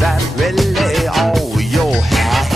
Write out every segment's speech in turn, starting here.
that really all you have?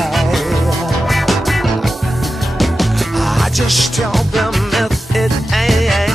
I just tell them if it ain't.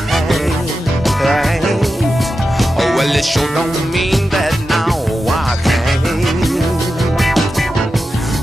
Oh, well, it sure don't mean that now I can't.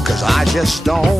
Cause I just don't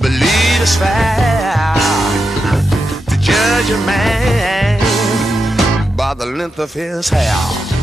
believe it's fair to judge a man by the length of his hair.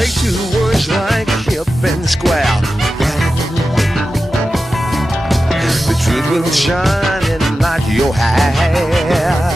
Take two words like hip and square. The truth will shine and light your hair.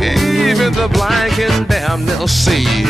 Even the blind can damn near see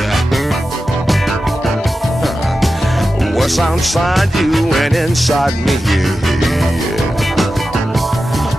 what's outside you and inside me.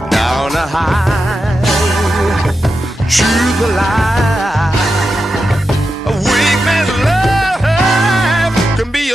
Down the high, through the lie.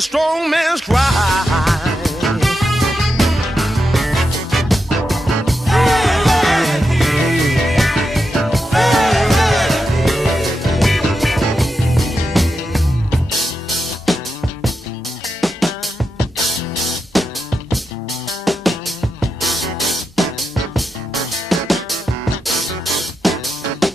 A strong man's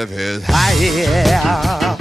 of his hair.